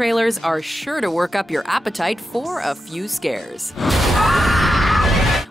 trailers are sure to work up your appetite for a few scares.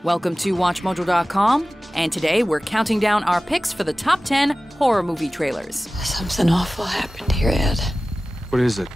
Welcome to WatchMojo.com, and today we're counting down our picks for the top 10 horror movie trailers. Something awful happened here, Ed. What is it?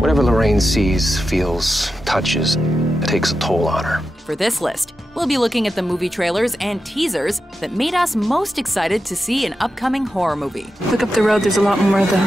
Whatever Lorraine sees, feels, touches, it takes a toll on her. For this list, we'll be looking at the movie trailers and teasers that made us most excited to see an upcoming horror movie. Look up the road, there's a lot more of them.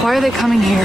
Why are they coming here?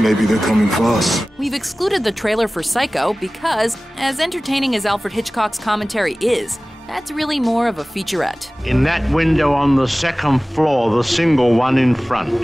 Maybe they're coming for us. We've excluded the trailer for Psycho because, as entertaining as Alfred Hitchcock's commentary is, that's really more of a featurette. In that window on the second floor, the single one in front.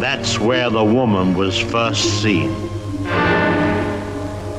That's where the woman was first seen.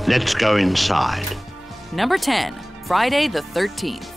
Let's go inside. Number 10, Friday the 13th.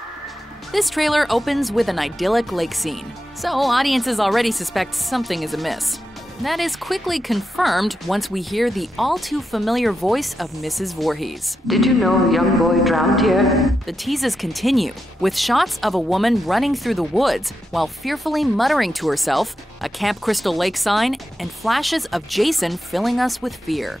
This trailer opens with an idyllic lake scene, so audiences already suspect something is amiss. That is quickly confirmed once we hear the all too familiar voice of Mrs. Voorhees. Did you know a young boy drowned here? The teases continue, with shots of a woman running through the woods while fearfully muttering to herself, a Camp Crystal Lake sign, and flashes of Jason filling us with fear.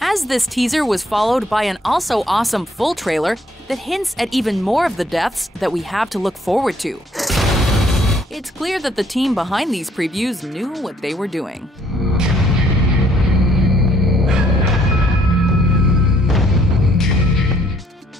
As this teaser was followed by an also awesome full trailer that hints at even more of the deaths that we have to look forward to. It's clear that the team behind these previews knew what they were doing.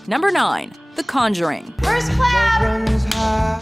Number 9. The Conjuring.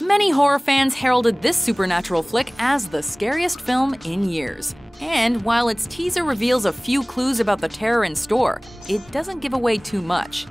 Many horror fans heralded this supernatural flick as the scariest film in years. And while its teaser reveals a few clues about the terror in store, it doesn't give away too much.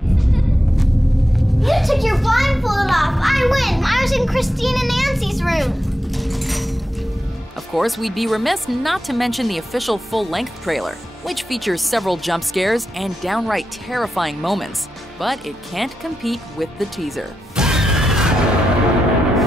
You took your blindfold off. I win. I was in Christine and Nancy's room. Of course, we'd be remiss not to mention the official full length trailer, which features several jump scares and downright terrifying moments. But it can't compete with the teaser. We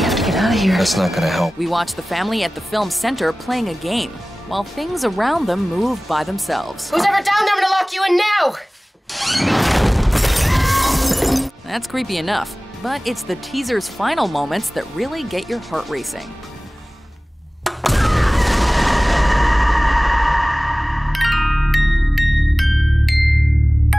have to get out of here. That's not gonna help. We watch the family at the film center playing a game, while things around them move by themselves. Who's ever down there, I'm gonna lock you in now! That's creepy enough, but it's the teaser's final moments that really get your heart racing.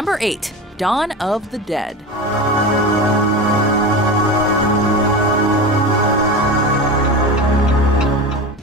Number 8 Dawn of the Dead.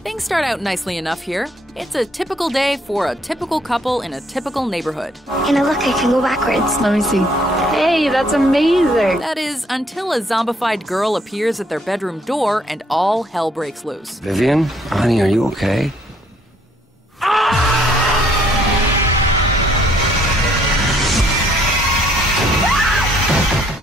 Things start out nicely enough here. It's a typical day for a typical couple in a typical neighborhood. Anna, look, I can go backwards. Let me see. Hey, that's amazing. That is, until a zombified girl appears at their bedroom door and all hell breaks loose. Vivian, honey, are you okay?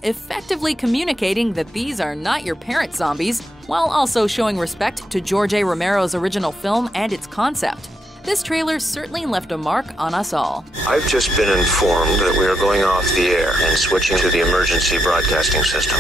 Effectively communicating that these are not your parent zombies, while also showing respect to George A. Romero's original film and its concept. This trailer certainly left a mark on us all. I've just been informed that we are going off the air and switching to the emergency broadcasting system.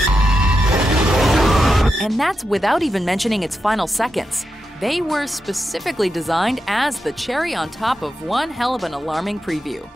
And that's without even mentioning its final seconds. They were specifically designed as the cherry on top of one hell of an alarming preview.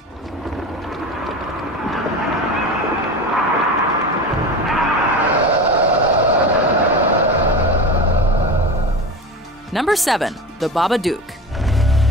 Number 7. The Babadook.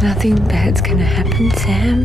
Nothing bad's gonna happen, Sam.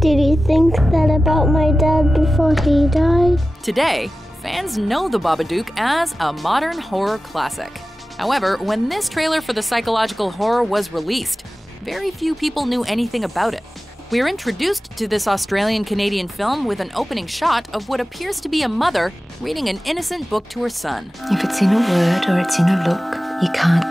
Did you think that about my dad before he died? Today, fans know The Babadook as a modern horror classic. However, when this trailer for the psychological horror was released, very few people knew anything about it. We are introduced to this Australian Canadian film with an opening shot of what appears to be a mother reading an innocent book to her son. If it's in a word or it's in a look, you can't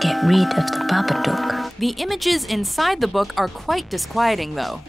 get rid of the Babadook. The images inside the book are quite disquieting, though.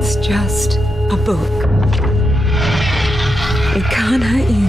It's just a book. It can't hurt you.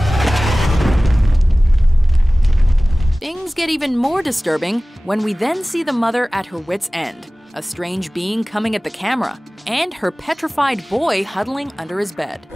Things get even more disturbing when we then see the mother at her wits' end, a strange being coming at the camera, and her petrified boy huddling under his bed.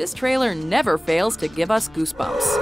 This trailer never fails to give us goosebumps.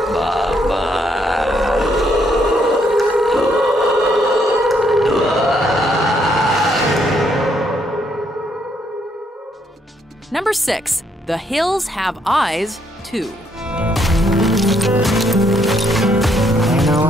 Number 6. The Hills Have Eyes 2.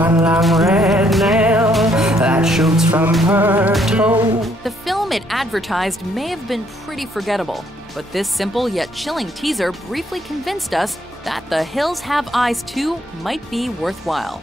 one long red nail that shoots from her toe. The film it advertised may have been pretty forgettable, but this simple yet chilling teaser briefly convinced us that The Hills Have Eyes 2 might be worthwhile.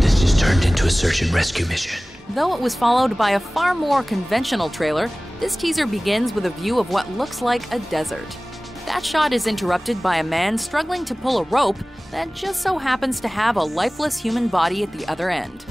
This just turned into a search and rescue mission. Though it was followed by a far more conventional trailer, this teaser begins with a view of what looks like a desert. That shot is interrupted by a man struggling to pull a rope that just so happens to have a lifeless human body at the other end.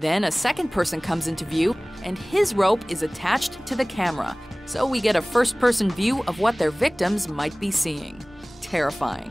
Then a second person comes into view, and his rope is attached to the camera, so we get a first person view of what their victims might be seeing. Terrifying.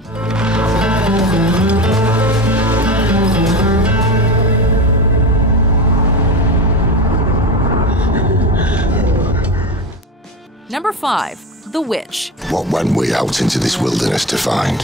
Number 5. The Witch. What went we out into this wilderness to find?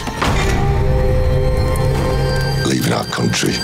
Leaving our country,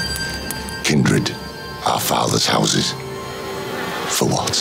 kindred, our fathers' houses. For what?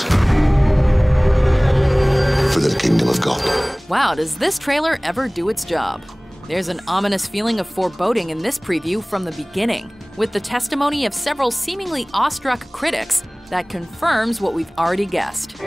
For the kingdom of God. Wow, does this trailer ever do its job? There's an ominous feeling of foreboding in this preview from the beginning, with the testimony of several seemingly awestruck critics that confirms what we've already guessed.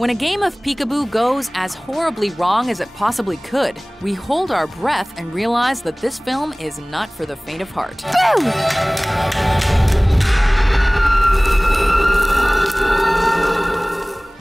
When a game of peekaboo goes as horribly wrong as it possibly could, we hold our breath and realize that this film is not for the faint of heart.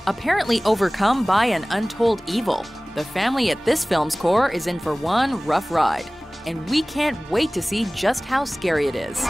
Apparently overcome by an untold evil, the family at this film's core is in for one rough ride. And we can't wait to see just how scary it is.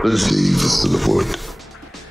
The.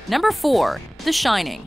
Number 4. The Shining.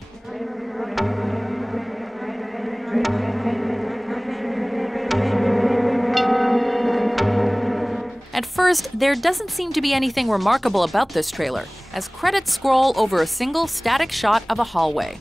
At first, there doesn't seem to be anything remarkable about this trailer, as credits scroll over a single static shot of a hallway.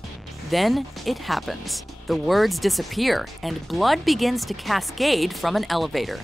Then it happens. The words disappear, and blood begins to cascade from an elevator.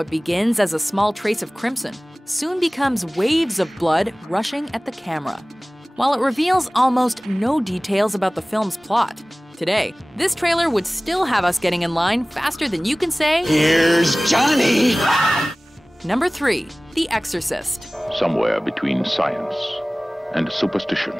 What begins as a small trace of crimson soon becomes waves of blood rushing at the camera. While it reveals almost no details about the film's plot, today, this trailer would still have us getting in line faster than you can say, Here's Johnny! Number 3. The Exorcist. Somewhere between science and superstition,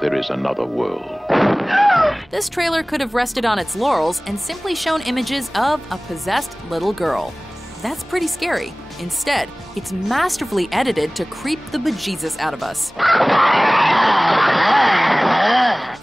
there is another world. This trailer could have rested on its laurels and simply shown images of a possessed little girl. That's pretty scary. Instead, it's masterfully edited to creep the bejesus out of us.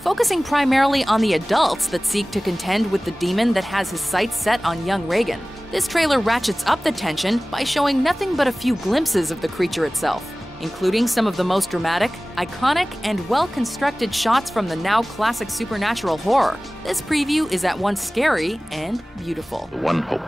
Focusing primarily on the adults that seek to contend with the demon that has his sights set on young Regan, this trailer ratchets up the tension by showing nothing but a few glimpses of the creature itself including some of the most dramatic, iconic, and well constructed shots from the now classic supernatural horror. This preview is at once scary and beautiful. The one hope,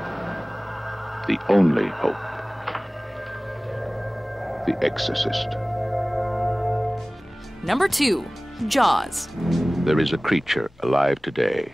the only hope, The Exorcist. Number 2. Jaws. There is a creature alive today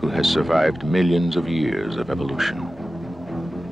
who has survived millions of years of evolution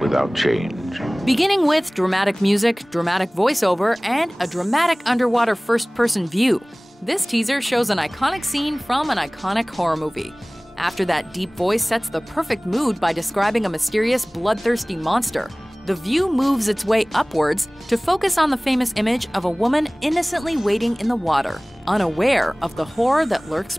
without change. Beginning with dramatic music, dramatic voiceover, and a dramatic underwater first person view, this teaser shows an iconic scene from an iconic horror movie. After that deep voice sets the perfect mood by describing a mysterious, bloodthirsty monster, the view moves its way upwards to focus on the famous image of a woman innocently wading in the water, unaware of the horror that lurks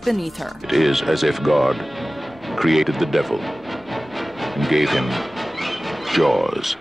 beneath her. It is as if God created the devil and gave him Jaws.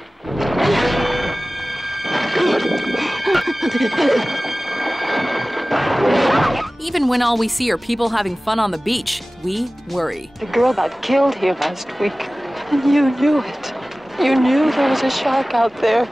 Even when all we see are people having fun on the beach, we worry. The girl got killed here last week, and you knew it. You knew there was a shark out there.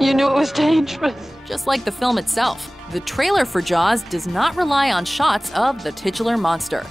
you knew it was dangerous. Just like the film itself, the trailer for Jaws does not rely on shots of the titular monster.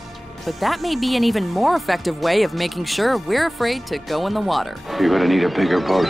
But that may be an even more effective way of making sure we're afraid to go in the water. You're gonna need a bigger boat.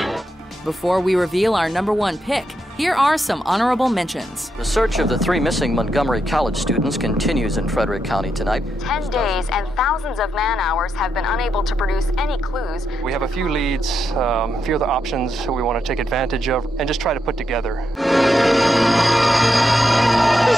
Before we reveal our number one pick, Here are some honorable mentions. The search of the three missing Montgomery College students continues in Frederick County tonight. Ten days and thousands of man hours have been unable to produce any clues. We have a few leads, um, a few other options we want to take advantage of, and just try to put together. This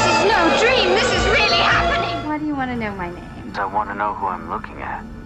is no dream. This is really happening. Why do you want to know my name? I want to know who I'm looking at.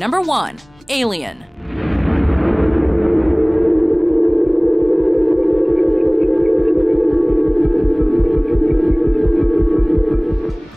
Number 1. Alien.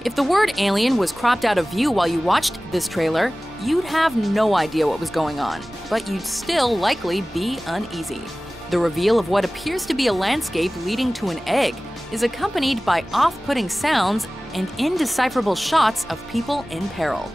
If the word alien was cropped out of view while you watched this trailer, you'd have no idea what was going on, but you'd still likely be uneasy. The reveal of what appears to be a landscape leading to an egg is accompanied by off putting sounds and indecipherable shots of people in peril.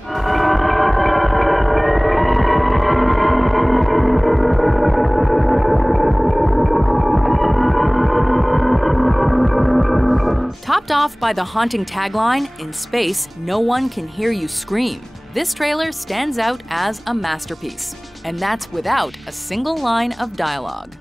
Topped off by the haunting tagline, In space, no one can hear you scream. This trailer stands out as a masterpiece, and that's without a single line of dialogue.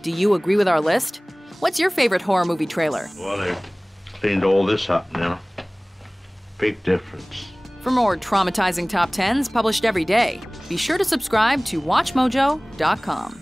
Do you agree with our list? What's your favorite horror movie trailer? Well, they cleaned all this up now. Big difference. For more traumatizing top 10s published every day, be sure to subscribe to WatchMojo.com.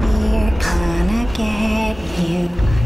We're gonna get you.